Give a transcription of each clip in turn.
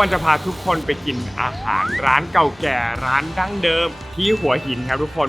วันจะพาทุกคนไปกินอาหารร้านเก่าแก่ร้านดั้งเดิม ที่หัวหินครับทุกคน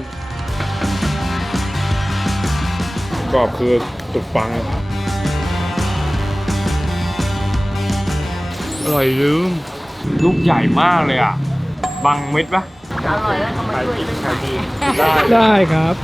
ก็คือตุกปัง อร่อยลืม ลูกใหญ่มากเลยอะ บังเม็ดปะอร่อยแล้วทำไมดีขายดีได้ได้ครับ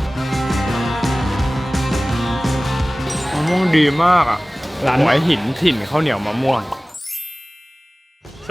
มะม่วงดีมากอะร้านหัวหินถิ่นข้าวเหนียวมะม่วงส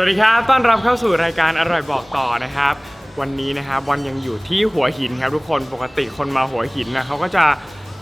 วัสดีครับ ต้อนรับเข้าสู่รายการอร่อยบอกต่อนะครับ วันนี้นะครับวันยังอยู่ที่หัวหินครับทุกคน ปกติคนมาหัวหินนะเขาก็จะ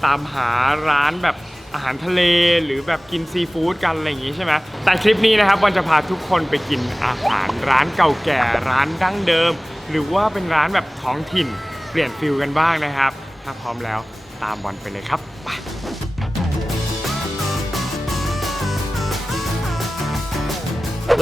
ตามหาร้านแบบอาหารทะเลหรือแบบกินซีฟู้ดกันอะไรอย่างงี้ใช่ไหมแต่คลิปนี้นะครับวันจะพาทุกคนไปกินอาหารร้านเก่าแก่ร้านดั้งเดิม หรือว่าเป็นร้านแบบท้องถิ่น เปลี่ยนฟิลกันบ้างนะครับ ถ้าพร้อมแล้วตามบอลไปเลยครับไป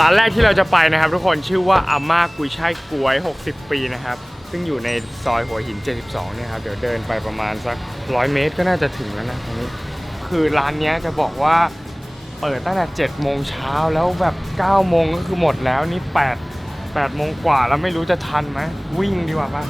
ร้านแรกที่เราจะไปนะครับ ทุกคนชื่อว่าอาม่ากุยช่ายกล้วย 60 ปีนะครับ ซึ่งอยู่ในซอยหัวหิน 72 เนี่ยครับ เดี๋ยวเดินไปประมาณสัก100เมตรก็น่าจะถึงแล้วนะตรงนี้ คือร้านเนี้ยจะบอกว่าเปิดตั้งแต่7โมงเช้าแล้วแบบ9โมงก็คือหมดแล้วนี่ 8 8โมงกว่าแล้วไม่รู้จะทันไหมวิ่งดีกว่าป่ะ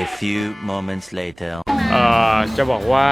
A few moments later. เอ่อจะบอกว่า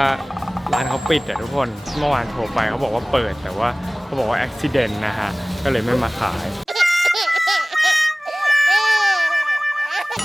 ร้านเขาปิดอะทุกคนเมื่อวานโทรไปเขาบอกว่าเปิดแต่ว่าเขาบอกว่าอุบิเหตุนะฮะก็เลยไม่มาขาย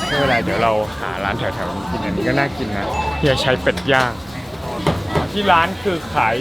ไม่เป็นไรเดี๋ยวเราหาร้านแถวๆกินอันนี้ก็น่ากินนะเฮียใช้เป็ดย่างอ๋อที่ร้านคือขาย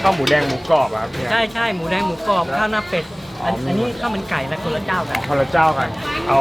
ข้าวหมูแดงหมูกรอบอะครับเฮีย ใช่ใช่หมูแดงหมูกรอบข้าวหน้าเป็ดอันอ๋อมีอันนี้ข้าวมันไก่นะคนละเจ้ากันคนละเจ้ากัน เอา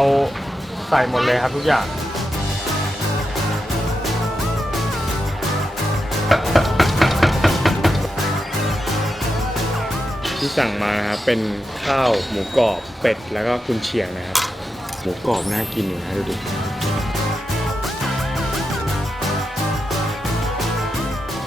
ใส่หมดเลยครับทุกอย่าง ที่สั่งมานะครับเป็นข้าวหมูกรอบเป็ดแล้วก็กุนเชียงนะครับ หมูกรอบน่ากินอยู่นะดูดิ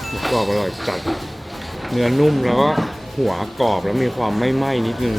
หมูกรอบอร่อยจัดเนื้อนุ่มแล้วก็หัวกรอบแล้วมีความไม่ไหม้นิดนึง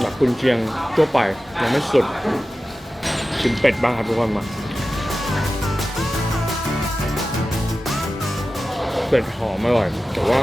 แบบกุนเชียงทั่วไปยังไม่สุดชิมเป็ดบ้างครับทุกคนมาเป็ดหอมอร่อย แต่ว่า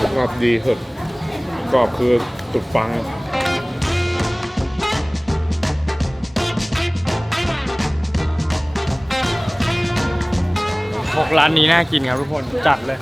กรอบดีสุดกรอบคือตุกปังหกร้านนี้น่ากินครับทุกคนจัดเลย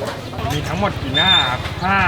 มีทั้งหมดกี่หน้าครับห้า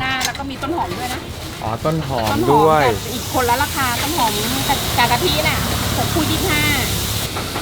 หน้าแล้วก็มีต้นหอมด้วยนะอ๋อต้นหอมต้นหอด้วยแต่อีกคนละราคาต้นหอมกับกากะทิน่ะหกคู่ยี่ห้า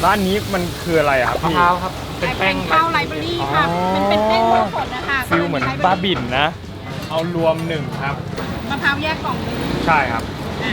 ร้านนี้มันคืออะไรอะครับมะพี่ พร้าวครับ เป็นแป้งข้าวไรเบอรี่ค่ะ อ๋อ มันเป็นแป้งโมผลนะคะ ฟิลเหมือนบ้าบินนะ เอารวมหนึ่งครับ มะพร้าวแยกกล่องหนึ่งใช่ครับ อะ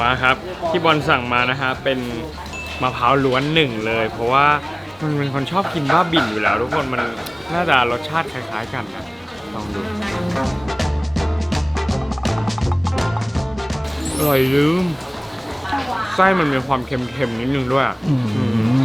มาครับ ที่บอลสั่งมานะฮะเป็นมะพร้าวล้วนหนึ่งเลย เพราะว่ามันเป็นคนชอบกินบ้าบินอยู่แล้ว ทุกคนมันน่าจะรสชาติคล้ายๆกันนะลองดู อ ร่อยลืมไส้มันมีความเค็มๆนิดนึงด้วยอะอืม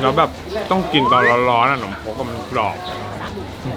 แล้วแบบต้องกินตอนร้อนๆอะขนมพกอะมันกรอบ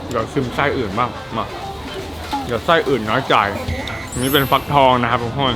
เดี๋ยวชิมไส้อื่นบ้างมาเดี๋ยวไส้อื่นน้อยใจอันนี่เป็นฟักทองนะครับทุกคน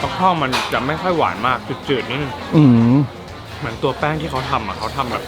ฟักทองมันจะไม่ค่อยหวานมากจืดๆนิดนึงอืมเหมือนตัวแป้งที่เขาทำอะเขาทำแบบ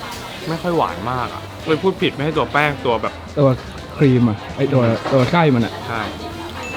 ไม่ค่อยหวานมากอะเลยพูดผิดไม่ให้ตัวแป้งตัวแบบตัว ครีมอะไอตัวตัวไส้มันอะ ใช่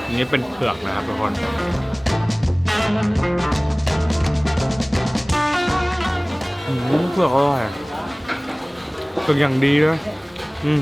อันนี้เป็นเผือกนะครับทุกคน อืมเผือกอร่อยเผือกอย่างดีเลยอืม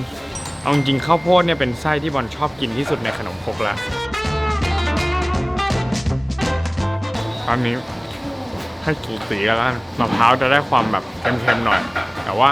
เอาจริงๆข้าวโพดเนี่ยเป็นไส้ที่บอลชอบกินที่สุดในขนมครกแล้วอันนี้ให้สูสีกันแล้วกันมะพร้าวจะได้ความแบบเค็มๆหน่อย แต่ว่า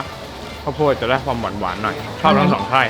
ข้าวโพดจะได้ความหวานๆหน่อย ชอบทั้งสองไส้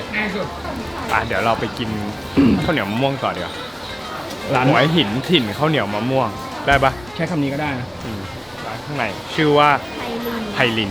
อะเดี๋ยวเราไปกิน ข้าวเหนียวมะม่วงต่อเดี๋ยวาร้านหัวหินถิ่นข้าวเหนียวมะม่วง ได้ปะใช้คำนี้ก็ได้นะอืมร้านข้างในชื่อว่าไพลิน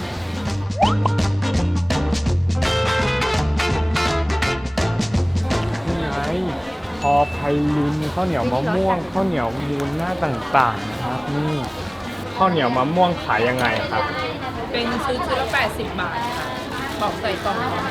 นี่ไงพอไพลินข้าวเหนียวมะม่วงข้าวเหนียวมูนหน้าต่างๆนะครับนี่ข้าวเหนียวมะม่วงขายยังไงครับ เป็นซื้อชุดละ80บาท กล่องใส่กล่องของ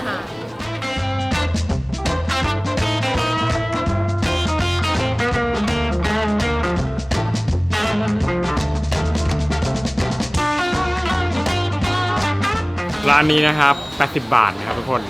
ร้านนี้นะครับ 80 บาทนะครับทุกคน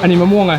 อันนี้มะม่วงไง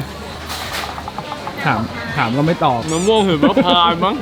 ถามถามก็ไม่ตอบมะม่วงหือมะพร้าวมั้ง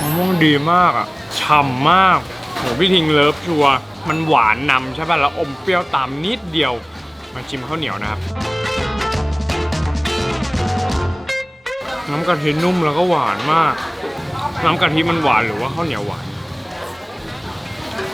มะม่วงดีมากอะ ฉ่ำมาก โหพี่ทิงเลิฟชัวร์มันหวานนำใช่ป่ะแล้วอมเปรี้ยวตามนิดเดียว มาชิมข้าวเหนียวนะครับ น้ำกะทินุ่มแล้วก็หวานมาก น้ำกะทิมันหวานหรือว่าข้าวเหนียวหวาน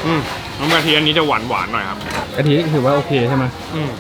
อืมน้ำกะทิอันนี้จะหวานหวานๆหน่อยครับ กะทิถือว่าโอเคใช่ไหมอืม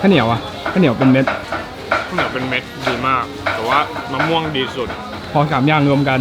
ข้าวเหนียวอะข้าวเหนียวเป็นเม็ดข้าวเหนียวเป็นเม็ดดีมาก แต่ว่ามะม่วงดีสุด พอสามอย่างรวมกัน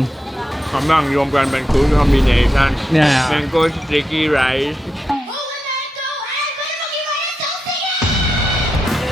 คำนั่งรวมกันเป็นคูดคอมบิเนชันเนี่ย Mango sticky rice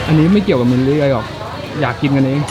อันนี้ไม่เกี่ยวกับมิลลี่อะไรหรอก อยากกินกันเอง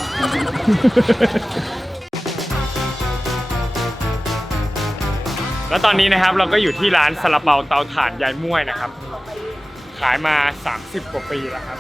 แล้วตอนนี้นะครับเราก็อยู่ที่ร้านซาลาเปาเตาถ่านยายม่วยนะครับ ขายมา 30 กว่าปีแล้วครับ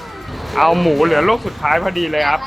เอาหมูเหลือลูกสุดท้ายพอดีเลยครับ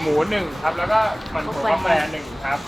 หมูหนึ่งครับ แล้วก็มันหัวกาแฟหนึ่งครับ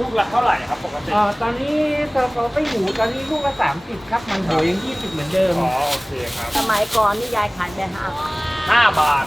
ลูกละเท่าไหร่ครับปกติเอ่อตอนนี้ซาลาเปาไปหมูตอนนี้ลูกละสามสิบครับ มันโหยังยี่สิบเหมือนเดิม อ๋อโอเคครับสมัยก่อนนี่ยายขายไปห้าบาท5บาท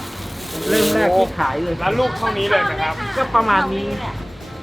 เริ่มแรกที่ขายเลยแล้วลูกเท่านี้เลยนะครับ ก็ประมาณนี้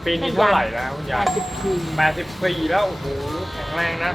ปีนี้เท่าไหร่แล้วคุณยายสิบสี่แปดสิบปีแล้วโอ้โหแข็งแรงนะ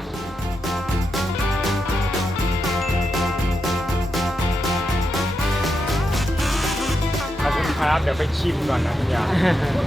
คุณครับเดี๋ยวไปชิมก่อนนะคุณยาย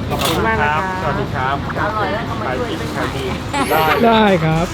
ขอบคุณครับสวัสดีครับอร่อยแล้วทำไมขายช่วยดีไม่ขาขายยดีได้ได้ครับ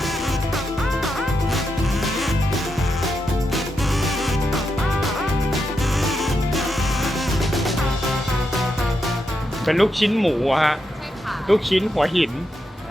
เป็นลูกชิ้นหมูอะฮะใช่ค่ะลูกชิ้นหัวหิน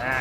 อ่า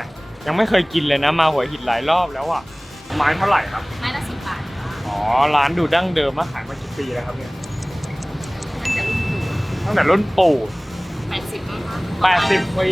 ยังไม่เคยกินเลยนะมาหัวหินหลายรอบแล้วอะไม้เท่าไหร่ครับไม้ละสิบบาทค่ะอ๋อร้านดูดั้งเดิมมาขายมากี่ปีแล้วครับเนี่ย ตั้งแต่รุ่นปู่ตั้งแต่รุ่นปู่แปดสิบมั้งคะแปดสิบปี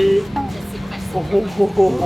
เจ็ดสิบแปดสิบโอ้โห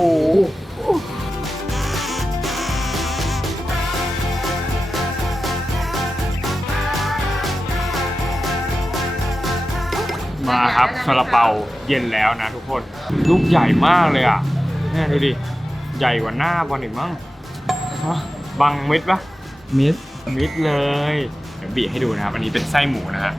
มาครับซาลาเปาเย็นแล้วนะทุกคนลูกใหญ่มากเลยอะเนี่ยดูดิ ใหญ่กว่าหน้าบอลอีกมั้งฮะบังมิดปะมิสมิดเลยเดี๋ยวบีให้ดูนะครับ อันนี้เป็นไส้หมูนะฮะ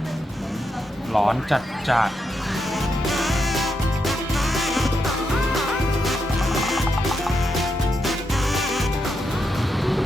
ร้อนจัดจัด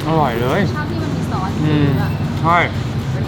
อร่อยเลย ชอบที่มันมีซอสอืม เยอะใช่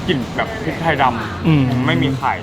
กลิ่นแบบพริกไทยดอืมำไม่มีไข่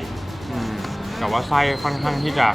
อืมแต่ว่าไส้ค่อนข้างที่จะ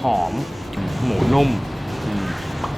หอม หมูนุ่มอืม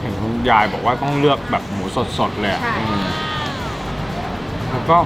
เห็นคุณยายบอกว่าต้องเลือกแบบหมูสดๆเลยอะอืมแล้วก็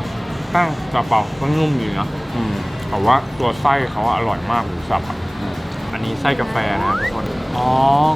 แป้งกระเป๋าก็นุ่มอยู่นะอืม แต่ว่าตัวไส้เขาอะอร่อยมากหมูสับอะอืมอันนี้ไส้กาแฟนะครับทุกคน อ๋อ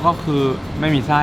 ก็คือไม่มีไส้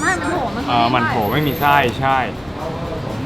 ไม่มันโหมันเออมันโถไม่มีไส้ใช่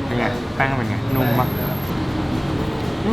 เป็นไง แป้งเป็นไง นุ่มปะ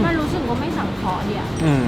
มันรู้สึกว่าไม่สังเคราะห์ดีอะอืม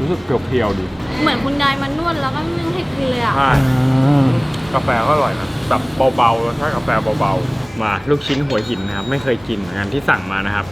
รู้สึกเปรี้ยวๆดี เหมือนคุณยายมานวดแล้วก็นึ่งให้กินเลยอะใช่ กาแฟก็อร่อยนะแบบเบาๆรสชาติกาแฟเบาๆ มาลูกชิ้นหัวหินนะครับ ไม่เคยกินเหมือนกันที่สั่งมานะครับ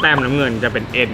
แต้มน้ำเงินจะเป็นเอ็น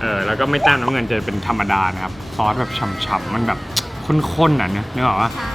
เออแล้วก็ไม่แต้มน้ำเงินจะเป็นธรรมดานะครับซอสแบบฉ่ำๆมันแบบข้นๆอะเนี่ยนึกออกปะใช่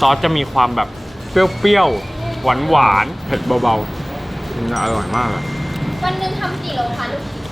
ซอสจะมีความแบบเปรี้ยวๆหวานๆเผ็ดเบาๆมันจะอร่อยมากเลยวันหนึ่งทำกี่โลคะลูกชิ้น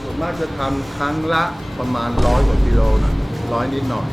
ส่วนมากจะทำครั้งละประมาณร้อยกว่ากิโลนะร้อยนิดหน่อย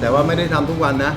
แต่ว่าไม่ได้ทำทุกวันนะ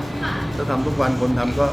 ถ้าทำทุกวันคนทำก็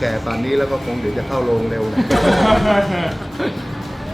แก่ป่านนี้แล้วก็คงเดี๋ยวจะเข้าโรงเร็วนะ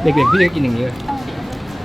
เด็กๆพี่จะกินอย่างนี้เลย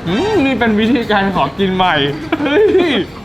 อืมนี่เป็นวิธีการขอกินใหม่เฮ้ย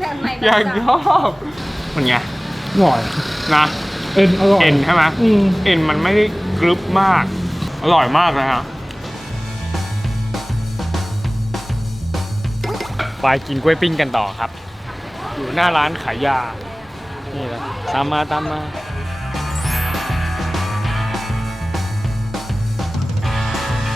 แบบไหนอยากชอบเป็นไงอร่อยนะเอ็นอร่อยเอ็นใช่ไหมอืมเอ็นมันไม่ได้กรึบมาก อร่อยมากเลยฮะไปกินกล้วยปิ้งกันต่อครับ อยู่หน้าร้านขายยา นี่แหละตามมาตามมา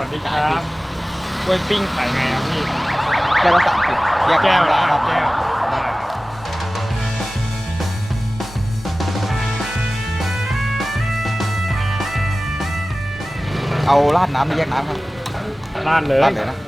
วัสดีครับกล้วยปิ้งขายไงครับพี่ แก้วละสามสิบแก้วละครับแก้วได้ครับเอาราดน้ำหรือแยกน้ำครับราดเลยราดเลยนะ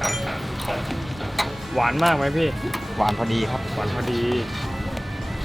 หวานมากไหมพี่ หวานพอดีครับ หวานพอดี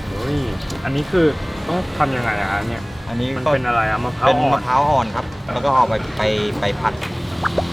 เฮ้ยอันนี้คือต้องทำยังไงอะฮะเนี่ย อันนี้มันก็เป็นอะไรอะมะพร้าวเป็นอ่อมะนพร้าวอ่อนครับ แล้วก็เอาไปไปไปผัด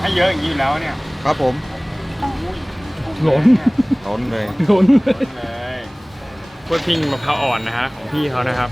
ให้เยอะอย่างนี้อยู่แล้วเนี่ยครับผมล้นล้นเลยล้นเลย เลยกล้วยปิ้งมะพร้าวอ่อนนะฮะของพี่เขานะครับ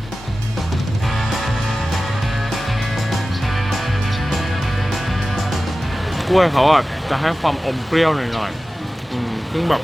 กล้วยเขาอะจะให้ความอมเปรี้ยวหน่อยๆอืมซึ่งแบบ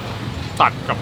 ตัดกับ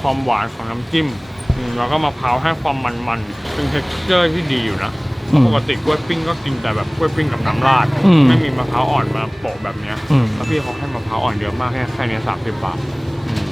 ความหวานของน้ำจิ้มอืมแล้วก็มะพร้าวให้ความมันๆเป็นเท็กเจอร์ที่ดีอยู่นะอืม ปกติกล้วยปิ้งก็กินแต่แบบกล้วยปิ้งกับน้ำราด อืมไม่มีมะพร้าวอ่อนมาโปะแบบเนี้ยอืม แล้วพี่เขาให้มะพร้าวอ่อนเยอะมากแค่แค่เนี้สามสิบบาทอืม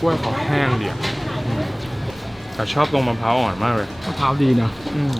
กล้วยเขาแห้งเดียวอืมแต่ชอบตรงมะพร้าวอ่อนมากเลย มะพร้าวดีนะอืม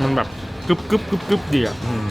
มันแบบกึบกึบกึบกึบดีอะอืม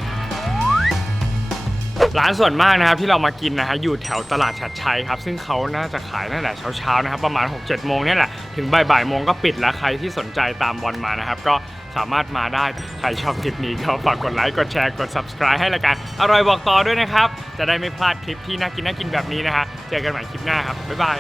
ร้านส่วนมากนะครับที่เรามากินนะฮะอยู่แถวตลาดชัดชัยครับ ซึ่งเขาน่าจะขายตั้งแต่เช้าๆนะครับ ประมาณ 6-7 โมงเนี่ยแหละ ถึงบ่ายๆโมงก็ปิดแล้วใครที่สนใจตามบอลมานะครับ ก็ สามารถมาได้ ใครชอบคลิปนี้ก็ฝากกดไลค์ กดแชร์ กด subscribe ให้ละกัน อร่อยบอกต่อด้วยนะครับ จะได้ไม่พลาดคลิปที่น่ากินน่ากินแบบนี้นะฮะ เจอกันใหม่คลิปหน้าครับ บ๊ายบาย